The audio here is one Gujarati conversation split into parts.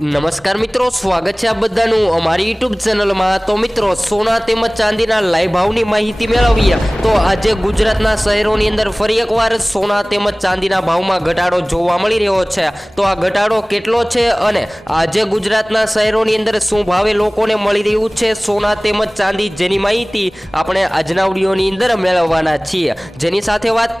નમસ્કાર મિત્રો, સ્વાગત છે આ બધાનું અમારી યુટ્યુબ ચેનલમાં તો મિત્રો, સોના તેમજ ચાંદીના લાઈ ભાવની માહિતી મેળવીએ. તો આજે ગુજરાતના શહેરોની અંદર ફરી એકવાર સોના તેમજ ચાંદીના ભાવમાં ઘટાડો જોવા મળી રહ્યો છે. તો આ ઘટાડો કેટલો છે અને આજે ગુજરાતના શહેરોની અંદર શું ભાવે લોકોને મળી રહ્યું છે સોના તેમજ ચાંદી જેની માહિતી આપણે આજના વિડીયોની અંદર મેળવવાના છીએ. જેની સાથે વાત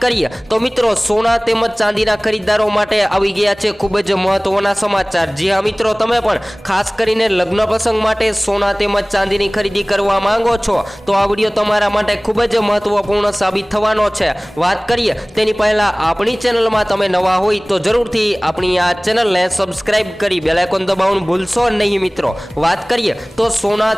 કરીએ, તો મિત્રો, સોના તેમજ ચાંદીના ખરીદદારો માટે આવી ગયા છે ખૂબ જ મહત્વના સમાચાર. જી હા, મિત્રો તમે પણ ખાસ કરીને લગ્ન પ્રસંગ માટે સોના તેમજ ચાંદીની ખરીદી કરવા માંગો છો, તો આ વીડિયો તમારા માટે ખૂબ જ મહત્વપૂર્ણ સાબિત થવાનો છે. વાત કરીએ તેની પહેલા આપણી ચેનલમાં તમે નવા હોય તો જરૂરથી આપણી આ ચેનલને સબસ્ક્રાઇબ કરી બેલાઇકોન દબાવવાનું ભૂલશો નહીં મિત્રો. વાત કરીએ તો સોના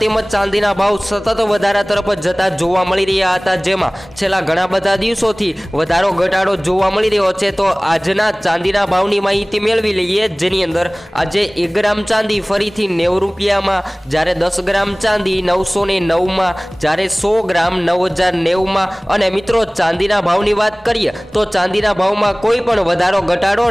તેમજ ચાંદીના ભાવ સતત વધારા તરફ જતા જોવા મળી રહ્યા હતા, જેમાં છેલ્લા ઘણા બધા દિવસોથી વધારો ઘટાડો જોવા મળી રહ્યો છે, તો આજના ચાંદીના ભાવની માહિતી મેળવી લઈએ, જેની અંદર આજે એક ગ્રામ ચાંદી ફરીથી નેવું રૂપિયામાં, જ્યારે દસ ગ્રામ ચાંદી નવસો ને નવમાં, જ્યારે સો ગ્રામ નવ હજાર નેવુંમાં. અને મિત્રો, ચાંદીના ભાવની વાત કરીએ, તો ચાંદીના ભાવમાં કોઈ પણ વધારો, ઘટાડો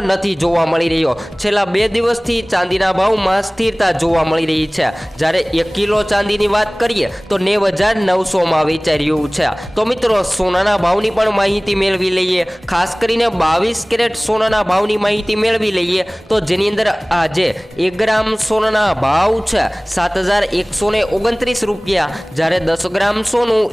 નથી જોવા મળી રહ્યો. છેલ્લા બે દિવસથી ચાંદીના ભાવમાં સ્થિરતા જોવા મળી રહી છે. જ્યારે એક કિલો ચાંદીની વાત કરીએ, તો નેવ હજાર નવસોમાં વેચાઈ રહ્યું છે. તો મિત્રો, સોનાના ભાવની પણ માહિતી મેળવી લઈએ. ખાસ કરીને બાવીસ કેરેટ સોનાના ભાવની માહિતી મેળવી લઈએ. તો જેની અંદર આજે એક ગ્રામ સોનાના ભાવ છે. સાત હજાર એકસો ને ઓગણત્રીસ રૂપિયા. જ્યારે દસ ગ્રામ સોનું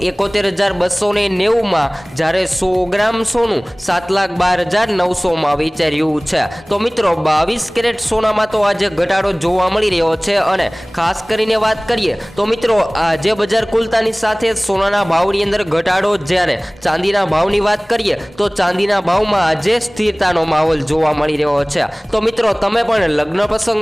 એકોતેર હજાર બસો ને નેવુંમાં, જ્યારે સો ગ્રામ સોનું સાત લાખ બાર હજાર નવસોમાં વિચાર્યું છે. તો મિત્રો, બાવીસ કેરેટ સોનામાં તો આજે ઘટાડો જોવા મળી રહ્યો છે અને ખાસ કરીને વાત કરીએ, તો મિત્રો, આજે બજાર ખુલતાની સાથે સોનાના ભાવની અંદર ઘટાડો, જ્યારે ચાંદીના ભાવની વાત કરીએ, તો ચાંદીના ભાવમાં આજે સ્થિરતાનો માહોલ જોવા મળી રહ્યો છે. તો મિત્રો, તમે પણ લગ્ન પ્રસંગ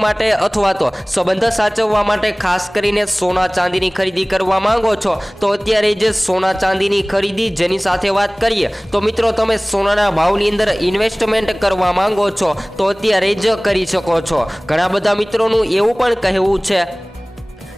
માટે અથવા તો સંબંધ સાચવવા માટે ખાસ કરીને સોના ચાંદીની ખરીદી કરવા માંગો છો, તો અત્યારે જે સોના ચાંદીની ખરીદી જેની સાથે વાત કરીએ, તો મિત્રો તમે સોનાના ભાવની અંદર ઇન્વેસ્ટમેન્ટ કરવા માંગો છો, તો અત્યારે જ કરી શકો છો. ઘણા બધા મિત્રોનું એવું પણ કહેવું છે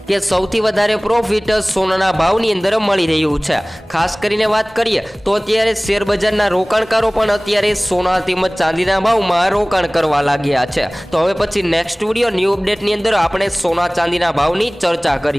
કે સૌથી વધારે પ્રોફિટ સોનાના ભાવની અંદર મળી રહ્યું છે. ખાસ કરીને વાત કરીએ તો અત્યારે શેરબજારના રોકાણકારો પણ અત્યારે સોના તેમજ ચાંદીના ભાવમાં રોકાણ કરવા લાગ્યા છે. તો હવે પછી નેક્સ્ટ વીડિયો ન્યૂ અપડેટની અંદર આપણે સોના ચાંદીના ભાવની ચર્ચા કરી